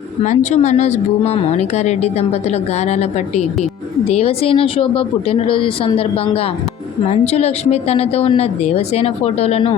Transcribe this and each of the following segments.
మంచు మనోజ్ భూమా మౌనికారెడ్డి దంపతుల గారాల పట్టి దేవసేన శోభ పుట్టినరోజు సందర్భంగా మంచు లక్ష్మి తనతో ఉన్న దేవసేన ఫోటోలను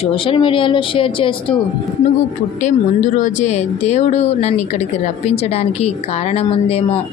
సోషల్ మీడియాలో షేర్ చేస్తూ నువ్వు పుట్టే ముందు రోజే దేవుడు నన్ను ఇక్కడికి రప్పించడానికి కారణం ఉందేమో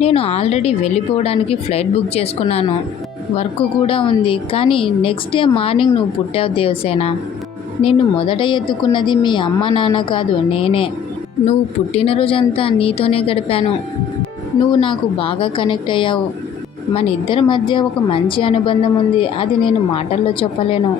నేను ఆల్రెడీ వెళ్ళిపోవడానికి ఫ్లైట్ బుక్ చేసుకున్నాను. వర్క్ కూడా ఉంది కానీ నెక్స్ట్ డే మార్నింగ్ నువ్వు పుట్టావు దేవసేన. నిన్ను మొదట ఎత్తుకున్నది మీ అమ్మ నాన్న కాదు నేనే. నువ్వు పుట్టినరోజంతా నీతోనే గడిపాను. నువ్వు నాకు బాగా కనెక్ట్ అయ్యావు. మన ఇద్దరి మధ్య ఒక మంచి అనుబంధం ఉంది. అది నేను మాటల్లో చెప్పలేను.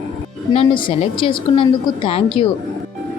నన్ను సెలెక్ట్ చేసుకున్నందుకు థ్యాంక్ యూ.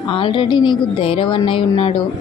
ఆల్రెడీ నీకు ధైర్యం అన్నయ్య ఉన్నాడు.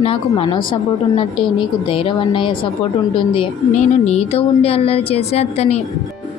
నాకు మనో సపోర్ట్ ఉన్నట్టే నీకు ధైర్యం అన్నయ్య సపోర్ట్ ఉంటుంది. నేను నీతో ఉండి అల్లరి చేసే అత్తని.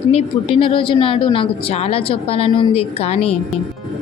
నీ పుట్టినరోజు నాడు నాకు చాలా చెప్పాలని ఉంది. కానీ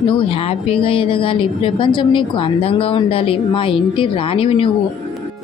నువ్వు హ్యాపీగా ఎదగాలి. ప్రపంచం నీకు అందంగా ఉండాలి. మా ఇంటి రానివి నువ్వు.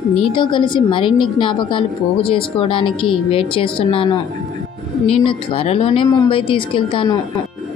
నీతో కలిసి మరిన్ని జ్ఞాపకాలు పోగు చేసుకోవడానికి వెయిట్ చేస్తున్నాను. నిన్ను త్వరలోనే ముంబై తీసుకెళ్తాను.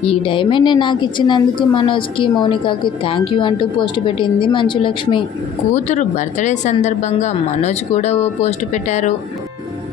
ఈ డైమండ్ నాకు ఇచ్చినందుకు మనోజ్కి మౌనికకి థ్యాంక్ యూ అంటూ పోస్ట్ పెట్టింది మంచులక్ష్మి. కూతురు బర్త్డే సందర్భంగా మనోజ్ కూడా ఓ పోస్ట్ పెట్టారు.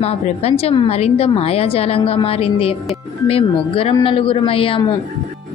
మా ప్రపంచం మరింత మాయాజాలంగా మారింది. మేం ముగ్గురం నలుగురం అయ్యాము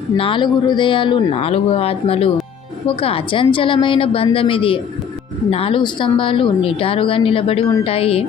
నాలుగు హృదయాలు నాలుగు ఆత్మలు ఒక అచంచలమైన బంధం ఇది నాలుగు స్తంభాలు నిటారుగా నిలబడి ఉంటాయి.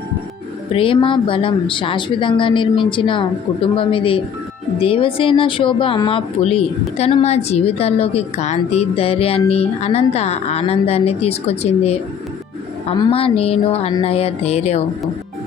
ప్రేమ బలం శాశ్వతంగా నిర్మించిన కుటుంబం ఇది దేవసేన శోభ మా పులి. తను మా జీవితాల్లోకి కాంతి ధైర్యాన్ని అనంత ఆనందాన్ని తీసుకొచ్చింది. అమ్మ నేను అన్నయ్య ధైర్యం.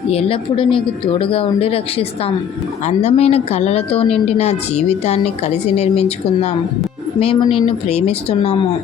ఎల్లప్పుడూ నీకు తోడుగా ఉండి రక్షిస్తాం. అందమైన కళలతో నిండిన జీవితాన్ని కలిసి నిర్మించుకుందాం. మేము నిన్ను ప్రేమిస్తున్నాము.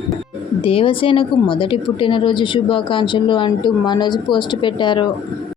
దేవసేనకు మొదటి పుట్టినరోజు శుభాకాంక్షలు అంటూ మనోజ్ పోస్ట్ పెట్టారు.